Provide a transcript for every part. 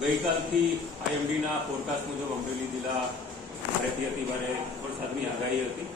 ગઈકાલથી આઈએમડીના ફોરકાસ્ટ મુજબ અમરેલી જિલ્લા ભારેથી અતિ ભારે વરસાદની આગાહી હતી.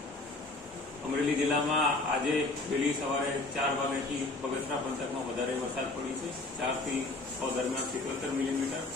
અમરેલી જિલ્લામાં આજે વહેલી સવારે ચાર વાગ્યાથી બગસરા પંથકમાં વધારે વરસાદ પડી છે. ચારથી છ દરમિયાન સિત્તોતેર મિલીમીટર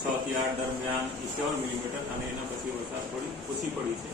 છ થી આઠ દરમિયાન ઇક્યાવન મિલીમીટર અને એના પછી વરસાદ પડી, ઓછી પડી છે.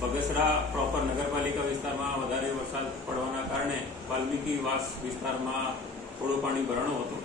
બગસરા પ્રોપર નગરપાલિકા વિસ્તારમાં વધારે વરસાદ પડવાના કારણે વાલ્મીકી વાસ વિસ્તારમાં થોડો પાણી ભરાણો હતો.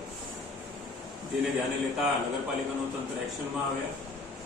જેને ધ્યાને લેતા નગરપાલિકાનું તંત્ર એક્શનમાં આવ્યા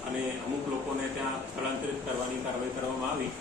અને અમુક લોકોને ત્યાં સ્થળાંતરિત કરવાની કાર્યવાહી કરવામાં આવી.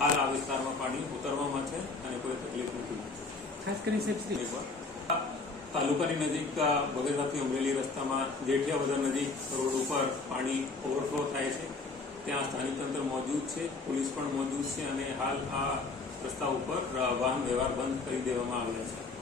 હાલ આ વિસ્તારમાં પાણી ઉતરવામાં છે અને કોઈ તકલીફ નથી. ખાસ શ્રી તાલુકાની નજીક આ બગસરાથી અમરેલી રસ્તામાં જેઠિયા બજાર નજીક રોડ ઉપર પાણી ઓવરફ્લો થાય છે. ત્યાં સ્થાનિક તંત્ર મોજૂદ છે પોલીસ પણ મોજૂદ છે અને હાલ આ રસ્તા ઉપર વાહન વ્યવહાર બંધ કરી દેવામાં આવ્યા છે.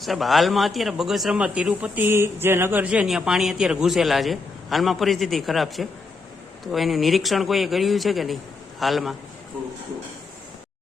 સાહેબ, હાલમાં અત્યારે બગસરામાં તિરુપતિ જે નગર છે, ત્યાં પાણી અત્યારે ઘૂસેલા છે. હાલમાં પરિસ્થિતિ ખરાબ છે. તો એનું નિરીક્ષણ કોઈએ કર્યું છે કે નહીં, હાલમાં?